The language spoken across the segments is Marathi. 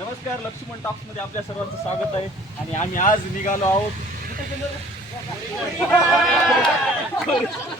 नमस्कार लक्ष्मण टॉक्समध्ये आपल्या सर्वांचं स्वागत आहे. आणि आम्ही आज निघालो आहोत. कुठे गेलो?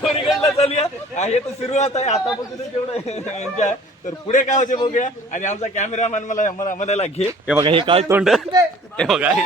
कोरीगडला चालूया. हे तर सुरुवात आहे. आता बघू तेवढं तर पुढे काय होते बघूया. आणि आमचा कॅमेरामॅन मला मला म्हणायला घे. हे बघा हे काय तोंड. हे बघा हे.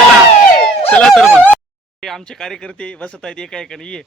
चला चला तर मग. हे आमचे कार्यकर्ते बसत आहेत एका एकाने. ये.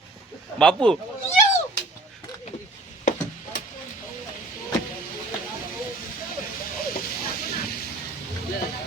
बापू.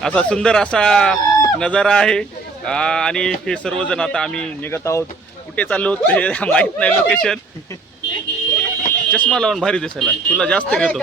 असा सुंदर असा नजारा आहे. आणि हे सर्वजण आता आम्ही निघत आहोत. कुठे चाललो हे माहीत नाही लोकेशन चष्मा लावून भारी दिसायला. तुला जास्त घेतो.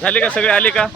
झाले का सगळे? आले का?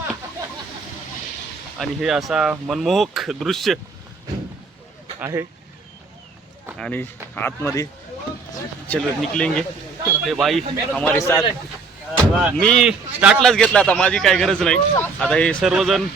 आणि हे असा मनमोहक दृश्य आहे. आणि आतमध्ये चलो निकलेंगे. ते बाई हमारे साथ. मी स्टार्टलाच घेतला आता माझी काही गरज नाही. आता हे सर्वजण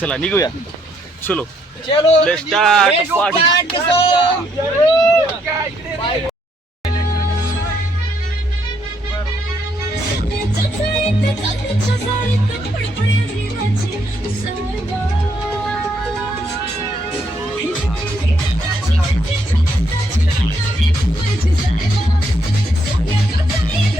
चला निघूया. चलो. start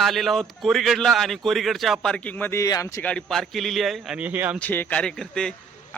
आता आलेलो आहोत कोरीगडला आणि कोरीगडच्या पार्किंगमध्ये आमची गाडी पार्क केलेली आहे. आणि हे आमचे कार्यकर्ते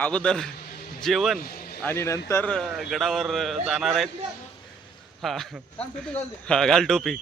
अगोदर जेवण आणि नंतर गडावर जाणार आहेत. हा. हां घाल टोपी.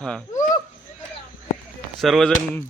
हा. सर्वजण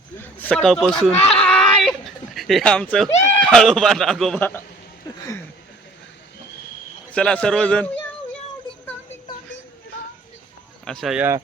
सकाळपासून हे आमचं काळोबा नागोबा चला सर्वजण. अशा या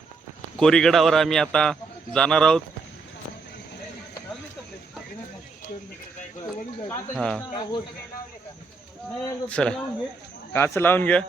कोरीगडावर आम्ही आता जाणार आहोत. हा. चला. काच लावून घ्या.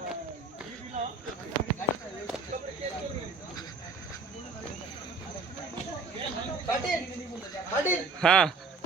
हा.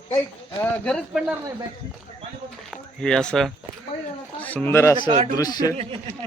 काही गरज पडणार नाही हे असं सुंदर असं दृश्य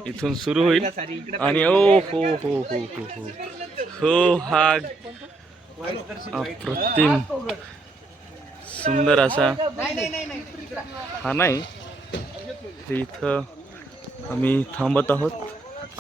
इथून सुरू होईल. आणि ओ हो हो हो हो हो. हो हा अप्रतिम सुंदर असा. हा नाही. इथं आम्ही थांबत आहोत.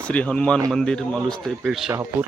श्री हनुमान मंदिर मालुस्ते पेठ शहापूर.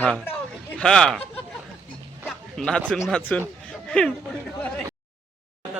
हा. हा. नाचून नाचून.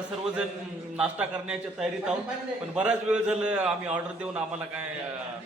आता सर्वजण नाश्ता करण्याच्या तयारीत आहोत पण बराच वेळ झालं आम्ही ऑर्डर देऊन आम्हाला काय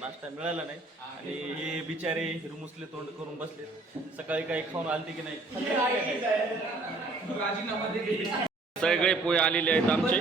नाश्ता मिळाला नाही. आणि हे बिचारे हिरमुसले तोंड करून बसले सकाळी काही खाऊन आलते की नाही? सगळे पोहे आलेले आहेत आमचे.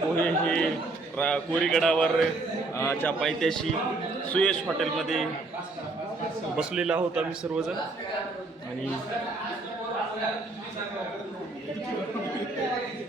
पोहे हे रा- कोरीगडावर च्या पायथ्याशी सुयश हॉटेलमध्ये बसलेलो आहोत आम्ही सर्वजण. आणि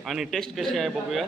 आणि टेस्ट कशी आहे बघूया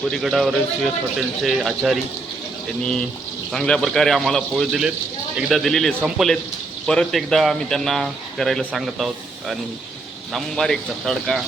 कोरीगडावरील सुयस हॉटेलचे आचारी त्यांनी चांगल्या प्रकारे आम्हाला पोहे दिलेत. एकदा दिलेले संपलेत. परत एकदा आम्ही त्यांना करायला सांगत आहोत. आणि नंबर एकचा तडका.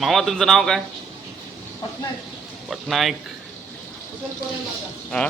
मामा तुमचं नाव काय? पटनायक. हा?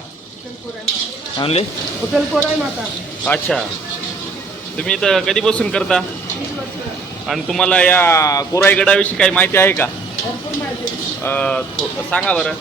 अच्छा. तुम्ही इथं कधी बसून करता? आणि तुम्हाला या कोराईगडाविषयी काही माहिती आहे का? सांगा बरं.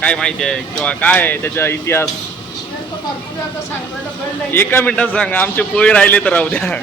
काय माहिती आहे किंवा काय आहे त्याचा इतिहास. एका मिनिटात सांगा आमचे पोहे राहिले तर राहू द्या.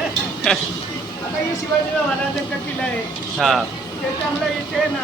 महाराजांचा किल्ला आहे. हा. त्याच्यामुळे इथे ना.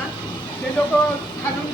ते लोक खालून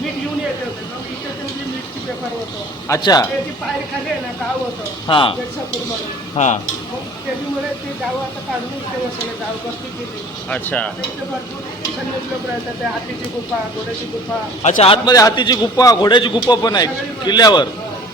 मीठ घेऊन येत होते. मग इथे ते मीठची पेपर होतो. अच्छा. त्याची पायरी खाली आहे ना गाव होतं. हा. म्हणून. हां. मग त्याच्यामुळे ते गाव आता काढून इथे बसले गाव बसती केली. अच्छा. आता इथे भरपूर संन्यास लोक राहतात ते हातीची गुफा घोड्याची गुफा. अच्छा आतमध्ये हातीची गुप्पा घोड्याची गुप्पा पण आहे किल्ल्यावर.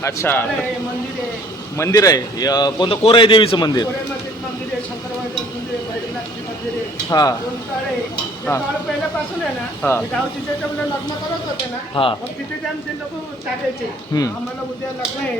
अच्छा. मंदिर आहे. मंदिर आहे. कोणतं कोराई देवीचं मंदिर आहे शंकरवाचं मंदिर आहे भैरवनाथची मंदिर आहे हा. पहिल्यापासून आहे ना हा. ते गावची त्याच्यामुळे लग्न करत होते ना. मग तिथे ते आमचे लोक टाकायचे. हम्म. आम्हाला उद्या लग्न आहे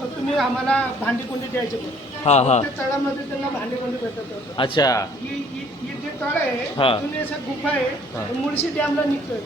तर तुम्ही आम्हाला भांडी द्यायचे. हा हा. ते तळामध्ये त्यांना भांडी कोंडी भेटत होतं. अच्छा. ही ही ही जे तळ आहे हा. तुम्ही असं गुफा हा. आहे मुळशी डॅमला निघतोय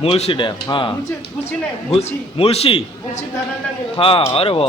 मुळशी डॅम हा. मुळशी मुळशी नाही मु- मुळशी. मुळशी? मुळशी धरणाला निघतो हा अरे वा.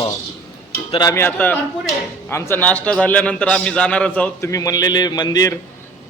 तर आम्ही आता भरपूर आहे. आमचा नाश्ता झाल्यानंतर आम्ही जाणारच आहोत. तुम्ही म्हणलेले मंदिर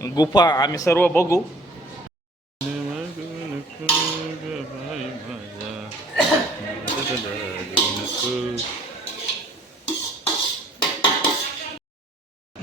गुफा आम्ही सर्व बघू.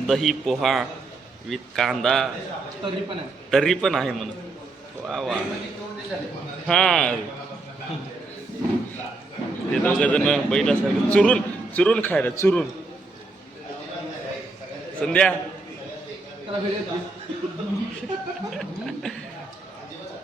दही पोहा विथ कांदा. तर्री पण आहे म्हणून. वा वा. हा. ते दोघ जण बैलासारखं चुरून चुरून खायला चुरून. संध्या.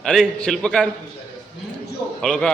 अरे शिल्पकार? हळू का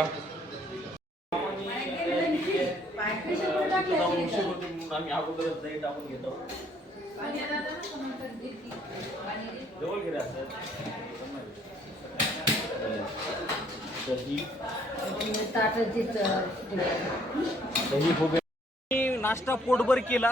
नाश्ता पोटभर केला.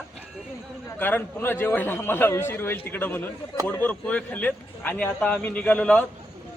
कारण पुन्हा जेवायला आम्हाला उशीर होईल तिकडं म्हणून. पोटभर पोहे खाल्लेत आणि आता आम्ही निघालेलो आहोत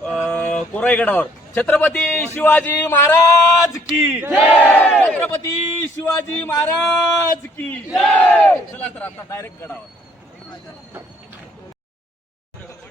अं, कोराईगडावर. छत्रपती शिवाजी महाराज की छत्रपती शिवाजी महाराज की चला तर आता डायरेक्ट गडावर.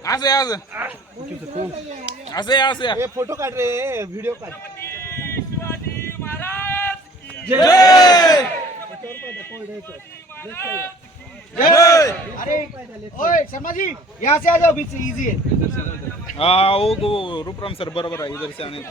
असं आहे, असं. असं आहे, असं आहे. फोटो काढ रे व्हिडिओ काढ. शिवाजी महाराज की अरे ओए शर्मा जी यहाँ से आ जाओ बीच इजी है। हाँ वो वो रूपराम सर बराबर है इधर से आने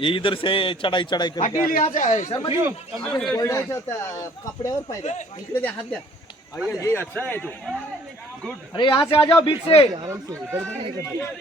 ये इधर से चढ़ाई चढ़ाई करके पाटील यहाँ से आहे जी कपड्यावर पाहिजे इकडे द्या हात द्या अरे यहाँ से आ जाओ बीच से।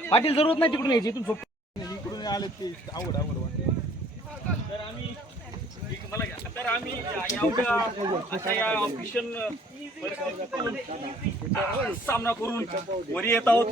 पाटील जरूरत नाही तिकडून यायची इथून सोप- इकडून आले ते आवड आवड वाटते. तर आम्ही. तर आम्ही या- एवढ्या अशा या ऑफिशियल सामना करून वरी येत आहोत.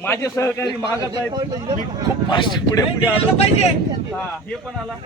माझे सहकारी मागत आहेत. मी खूप फास्ट पुढे पुढे आलो. हा हे पण आला.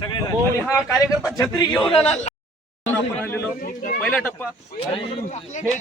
सगळे हा कार्यकर्ता छत्री घेऊन आला. आपण आलेलो पहिला टप्पा. आणि हे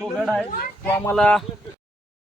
तो गड आहे. तो आम्हाला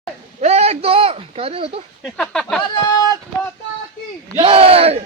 एक दो. काय रे होतो भारत माता की जय!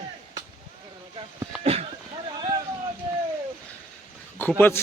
खूपच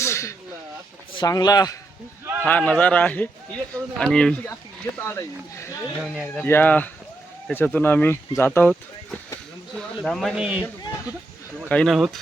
चांगला हा नजारा आहे. आणि या त्याच्यातून आम्ही जात आहोत. काही नाही होत.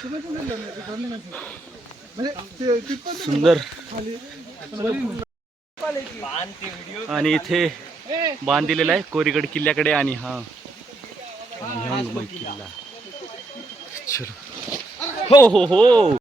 सुंदर. आणि इथे बांध दिलेला आहे कोरीगड किल्ल्याकडे आणि हा. किल्ला. हो हो हो.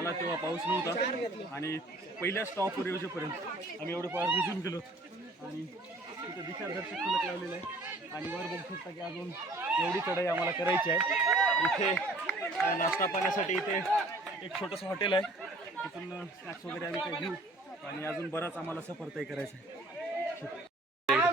आला तेव्हा पाऊस नव्हता. आणि पहिल्या स्टॉपवर येऊपर्यंत आम्ही एवढे पार भिजून गेलो आणि तिथं दिशादर्शक फलक लावलेलं आहे. आणि वर बघू शकता की अजून एवढी चढाई आम्हाला करायची आहे. इथे नाश्ता पाण्यासाठी इथे एक छोटंसं हॉटेल आहे. तिथून स्नॅक्स वगैरे आम्ही काही घेऊ. आणि अजून बराच आम्हाला सफर तय करायचं आहे.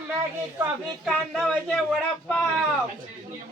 मॅगी कॉफी कांदा भजे वडापाव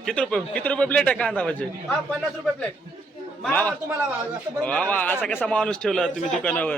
किती रुपये किती रुपये प्लेट आहे कांदा भाजी? पन्नास रुपये प्लेट असं वा असा कसा माणूस ठेवला तुम्ही दुकानावर?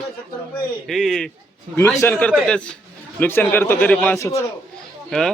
हे नुकसान करतो तेच. नुकसान करतो गरीब माणसाच. हा?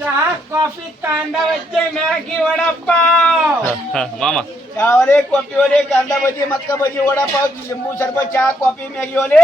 चहा कॉफी कांदा भजे मॅगी वडापाव. हा, हा, मामा. चहावाले कॉफीवाले कांदा भजी मक्का भजी वडापाव लिंबू सरबत चहा कॉफी मॅगी वाले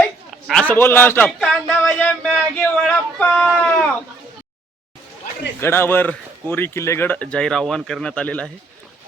असं बोल ना स्टॉप कांदा भजी मॅगी वडापाव. गडावर कोरी किल्लेगड जाहीर आव्हान करण्यात आलेलं आहे.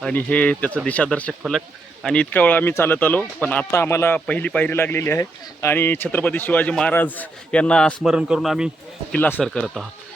आणि हे त्याचं दिशादर्शक फलक. आणि इतका वेळा आम्ही चालत आलो पण आता आम्हाला पहिली पायरी लागलेली आहे. आणि छत्रपती शिवाजी महाराज यांना स्मरण करून आम्ही किल्ला सर करत आहोत.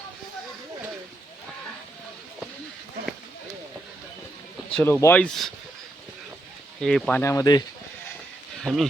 चलो बॉईज हे पाण्यामध्ये आम्ही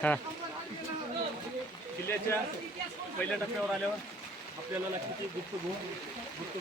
हां. किल्ल्याच्या पहिल्या टप्प्यावर आल्यावर आपल्याला लागते की गुप्त गुप्त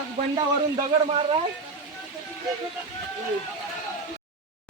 एक बंडा वरुण दगड मार रहा है।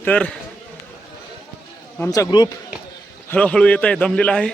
तर आमचा ग्रुप हळूहळू येत आहे दमलेला आहे.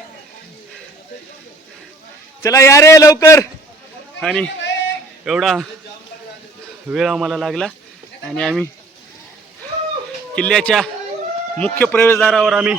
चला या रे लवकर. आणि एवढा वेळ आम्हाला लागला. आणि आम्ही किल्ल्याच्या मुख्य प्रवेशद्वारावर आम्ही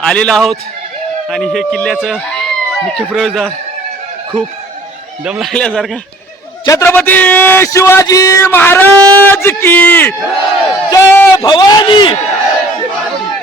आलेलो आहोत. आणि हे किल्ल्याचं मुख्य प्रवेशद्वार खूप दम लागल्यासारखं छत्रपती शिवाजी महाराज की जय भवानी।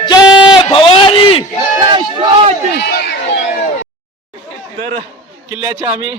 जय भवानी। तर किल्ल्याच्या आम्ही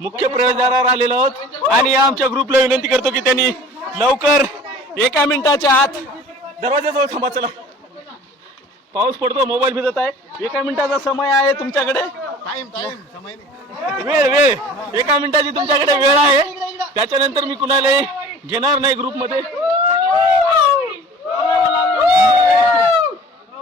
मुख्य प्रवेशद्वारावर आलेलो आहोत आणि आमच्या ग्रुपला विनंती करतो की त्यांनी लवकर एका मिनिटाच्या आत दरवाजाजवळ थांबा चला. पाऊस पडतो मोबाईल भिजत आहे. एका मिनिटाचा समय आहे तुमच्याकडे. वेळ वेळ. एका मिनिटाची तुमच्याकडे वेळ आहे. त्याच्यानंतर मी कुणालाही घेणार नाही ग्रुपमध्ये.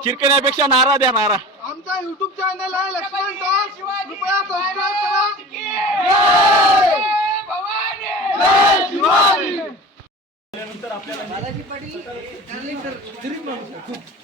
किरकण्यापेक्षा नारा द्या नारा. आमचा युट्यूब चॅनल आहे लक्ष्मण टॉक कृपया सबस्क्राईब करा.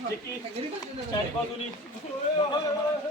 जे की चारी बाजूनी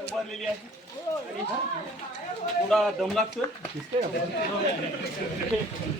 उभारलेली आहे थोडा दम लागतो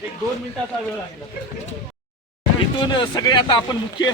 एक दोन मिनिटाचा वेळ आहे इथून सगळे आता आपण मुख्य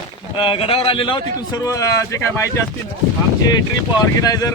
गडावर आलेलो आहोत. तिथून सर्व जे काय माहिती असतील आमचे ट्रिप ऑर्गनायझर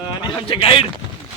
आणि आमचे गाईड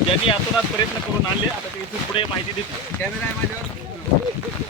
ज्यांनी आतोनात प्रयत्न करून आणले. आता ते इथून पुढे माहिती देतील. कॅमेरा आहे माझ्यावर.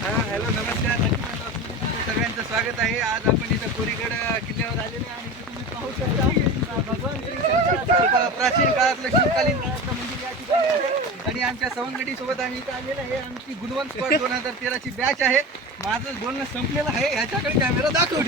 हां हॅलो नमस्कार. सगळ्यांचं स्वागत आहे. आज आपण इथं कोरीगड किल्ल्यावर आलेले आहे तुम्ही पाहू शकता. भगवान श्री प्राचीन काळातलं शिवकालीन काळातलं मंदिर या ठिकाणी आहे. आणि आमच्या सवंगडी सोबत आम्ही इथं आलेलं आहे. आमची गुणवंत स्पर्धा दोन हजार तेराची बॅच आहे. माझं बोलणं संपलेलं आहे. ह्याच्याकडे कॅमेरा दाखवू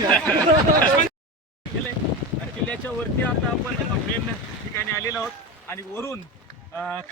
किल्ल्याच्या वरती आता आपण मेन ठिकाणी आलेलो आहोत. आणि वरून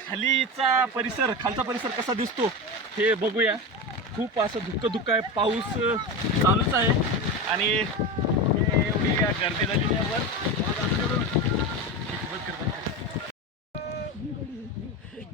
खालीचा परिसर खालचा परिसर कसा दिसतो हे बघूया. खूप असं धुक्क धुक्क आहे पाऊस चालूच आहे. आणि एवढी गर्दी झाली त्यावर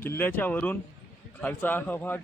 किल्ल्याच्या वरून खालचा हा भाग.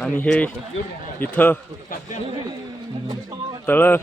आणि हे इथं तळ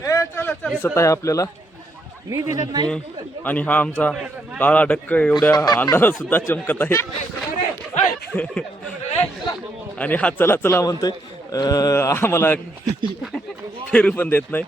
दिसत आहे आपल्याला. आणि हा आमचा काळा डक्क एवढ्या अंधारात सुद्धा चमकत आहे. आणि हा चला चला म्हणतोय. आम्हाला फेरू पण देत नाही.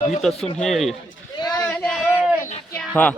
भीत असून हे. हा.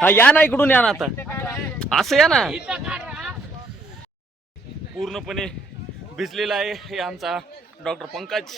हा या ना इकडून या ना आता. असं या ना. पूर्णपणे भिजलेला आहे हे आमचा डॉक्टर पंकज.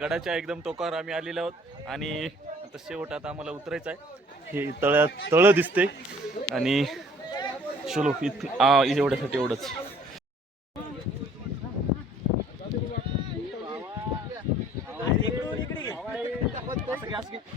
गडाच्या एकदम टोकावर आम्ही आलेलो आहोत. आणि आता शेवट आता आम्हाला उतरायचं आहे. हे तळ्यात तळं दिसते. आणि चलो इत एवढ्यासाठी एवढंच.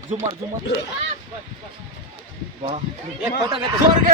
झुमार झुमार स्वर्ग!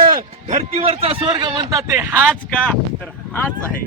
धर्तीवरचा स्वर्ग म्हणतात ते. हाच का? तर हाच आहे.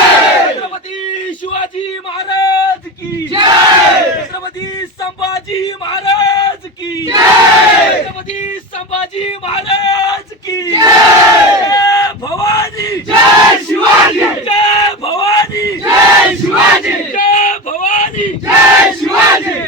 संभाजी महाराज की छत्रपती संभाजी महाराज की जय! भवानी! जय शिवाजी! जय भवानी! जय शिवाजी! जय भवानी! जय शिवाजी!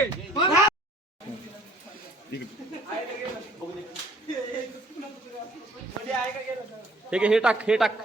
हे हे टाक हे टाक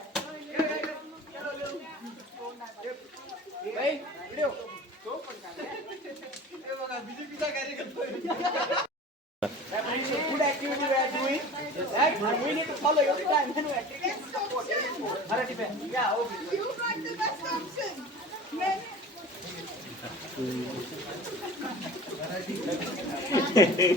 हे बघा बीजेपीचा कार्यकर्ता Good activity we are doing. That we need to follow your Yeah, okay. You got the best option.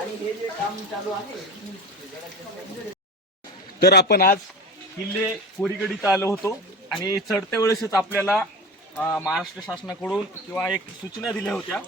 आणि हे जे काम चालू आहे तर आपण आज किल्ले कोरीगडीत आलो होतो आणि चढत्या वेळेसच आपल्याला महाराष्ट्र शासनाकडून किंवा एक सूचना दिल्या होत्या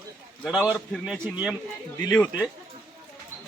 गडावर फिरण्याचे नियम दिले होते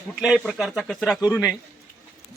कुठल्याही प्रकारचा कचरा करू नये.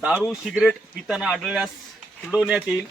दारू सिगरेट पिताना आढळल्यास तुडवण्यात येईल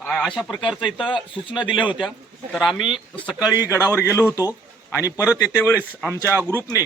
अशा प्रकारचं इथं सूचना दिल्या होत्या. तर आम्ही सकाळी गडावर गेलो होतो आणि परत येते वेळेस आमच्या ग्रुपने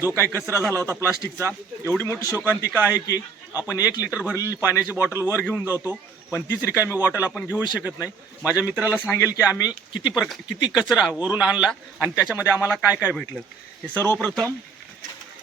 जो काही कचरा झाला होता प्लास्टिकचा एवढी मोठी शोकांतिका आहे की आपण एक लिटर भरलेली पाण्याची बॉटल वर घेऊन जातो पण तीच रिकामी बॉटल आपण घेऊ शकत नाही. माझ्या मित्राला सांगेल की आम्ही किती प्रक किती कचरा वरून आणला आणि त्याच्यामध्ये आम्हाला काय काय भेटलं. हे सर्वप्रथम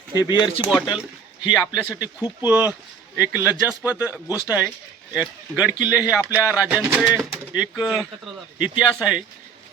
हे बिअरची बॉटल ही आपल्यासाठी खूप एक लज्जास्पद गोष्ट आहे. गडकिल्ले हे आपल्या राजांचे एक इतिहास आहे.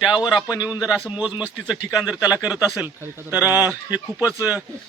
त्यावर आपण येऊन जर असं मोजमस्तीचं ठिकाण जर त्याला करत असेल तर हे खूपच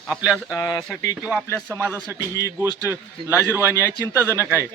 आपल्यासाठी किंवा आपल्या समाजासाठी ही गोष्ट लाजीरवाणी आहे चिंताजनक आहे.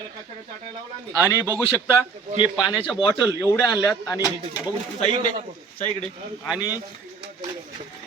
आणि बघू शकता हे पाण्याच्या बॉटल एवढ्या आणल्यात आणि बघू साईकडे साईकडे. आणि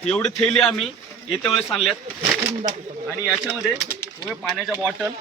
एवढे थैली आम्ही येत्या वेळेस आणल्यात आणि याच्यामध्ये पाण्याच्या बॉटल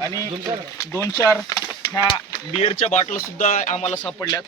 आणि दोन चार ह्या बिअरच्या बॉटल सुद्धा आम्हाला सापडल्यात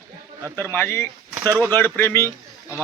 तर माझी सर्व गडप्रेमी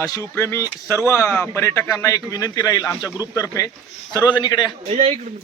शिवप्रेमी सर्व पर्यटकांना एक विनंती राहील आमच्या ग्रुपतर्फे सर्वजण इकडे या.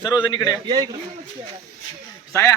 सर्वजण इकडे या. साया एक. या.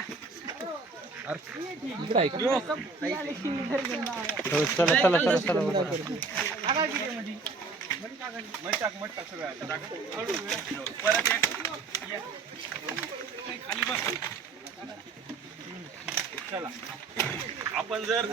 खाली बस. चला आपण जर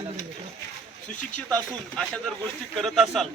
सुशिक्षित असून अशा जर गोष्टी करत असाल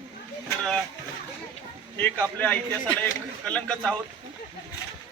तर एक आपल्या इतिहासाला एक कलंकच आहोत.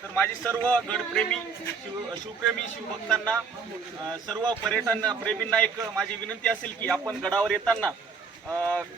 तर माझी सर्व गडप्रेमी शिव शिवप्रेमी शिवभक्तांना सर्व पर्यटन प्रेमींना एक माझी विनंती असेल की आपण गडावर येताना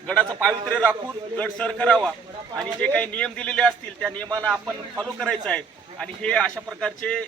गडाचं पावित्र्य राखून गड सर करावा. आणि जे काही नियम दिलेले असतील त्या नियमाला आपण फॉलो करायचं आहे. आणि हे अशा प्रकारचे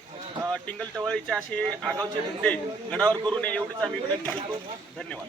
टिंगल टवळीचे असे आगावचे धंदे गडावर करू नये एवढीच आम्ही विनंती करतो. धन्यवाद.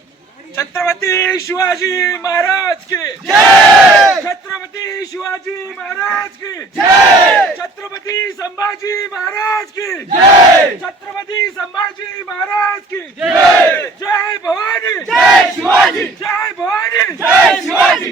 छत्रपती शिवाजी महाराज की जय! छत्रपती शिवाजी महाराज की जय! छत्रपती संभाजी महाराज की जय! छत्रपती संभाजी महाराज की जय! जय भवानी! जय शिवाजी! जय भवानी! जय शिवाजी!